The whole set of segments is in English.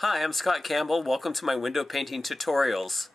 Hi, I'm Scot Campbell. Welcome to my window painting tutorials.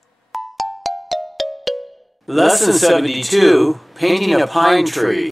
Lesson 72, Painting a Pine Tree.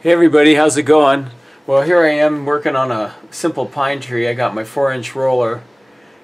Hey everybody, how's it going? Well here I am working on a simple pine tree. I got my 4 inch roller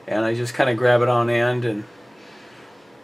and I just kind of grab it on end and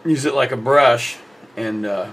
use it like a brush and uh,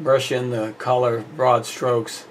brush in the color broad strokes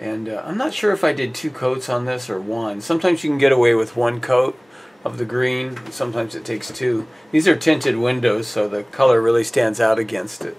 and uh, I'm not sure if I did two coats on this or one. Sometimes you can get away with one coat of the green. Sometimes it takes two. These are tinted windows, so the color really stands out against it.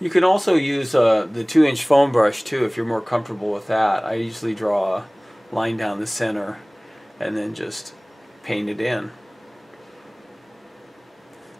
You can also use uh, the 2 inch foam brush too if you're more comfortable with that. I usually draw a line down the center and then just paint it in.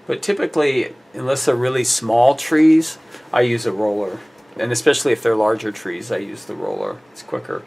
But typically, unless they're really small trees, I use a roller. And especially if they're larger trees, I use the roller. It's quicker.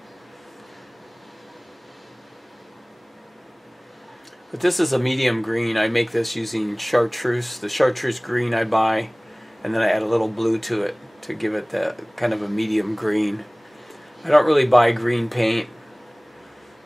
But this is a medium green. I make this using chartreuse, the chartreuse green I buy, and then I add a little blue to it to give it that kind of a medium green. I don't really buy green paint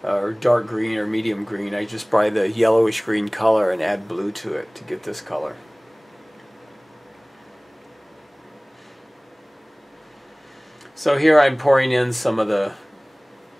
uh, or dark green or medium green. I just buy the yellowish green color and add blue to it to get this color. So here I'm pouring in some of the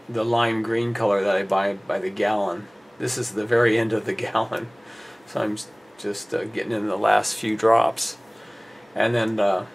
the lime green color that I buy by the gallon. This is the very end of the gallon. So I'm just uh, getting in the last few drops. And then uh,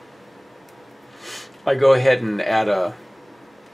I go ahead and add a,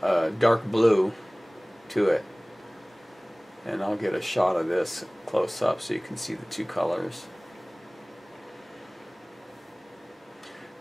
a dark blue to it and I'll get a shot of this close up so you can see the two colors.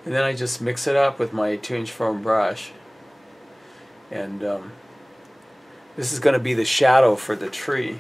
And then I just mix it up with my 2 inch foam brush and um, this is going to be the shadow for the tree.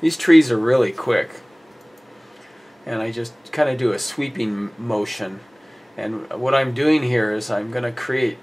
These trees are really quick and I just kind of do a sweeping motion and what I'm doing here is I'm going to create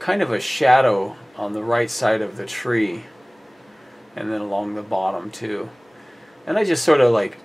kind of a shadow on the right side of the tree and then along the bottom too. And I just sort of like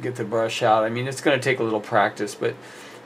get the brush out. I mean, it's going to take a little practice, but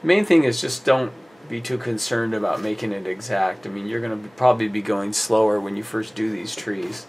the main thing is just don't be too concerned about making it exact. I mean, you're going to probably be going slower when you first do these trees,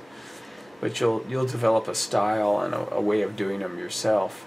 but you'll you'll develop a style and a, a way of doing them yourself.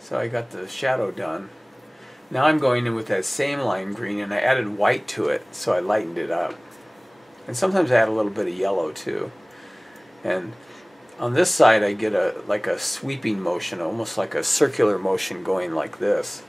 So I got the shadow done. Now I'm going in with that same lime green and I added white to it so I lightened it up. And sometimes I add a little bit of yellow too. And on this side I get a like a sweeping motion, almost like a circular motion going like this.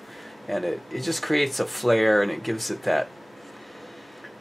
And it, it just creates a flare and it gives it that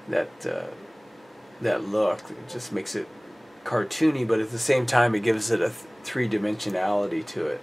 that uh, that look. It just makes it cartoony but at the same time it gives it a th three-dimensionality to it.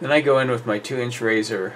Then I go in with my two inch razor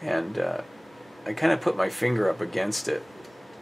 and uh, I kind of put my finger up against it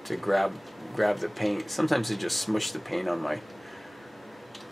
to grab grab the paint. Sometimes I just smush the paint on my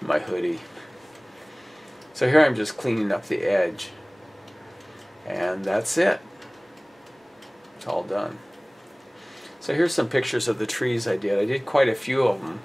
my hoodie. So here I'm just cleaning up the edge and that's it. It's all done. So here's some pictures of the trees I did. I did quite a few of them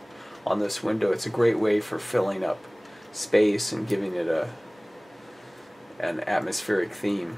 on this window. It's a great way for filling up space and giving it a an atmospheric theme.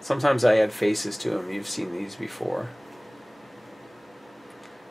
Sometimes I add faces to them. You've seen these before.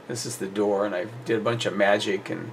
This is the door, and I did a bunch of magic and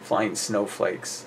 flying snowflakes.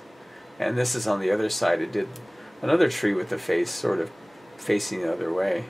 And this is on the other side. It did another tree with the face sort of facing the other way.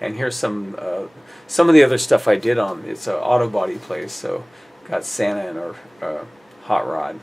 And here's some uh, some of the other stuff I did on. It's an auto body place, so got Santa and a hot rod.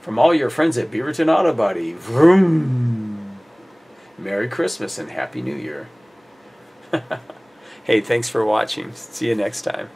From all your friends at Beaverton Auto Body. Vroom. Merry Christmas and Happy New Year. hey, thanks for watching. See you next time.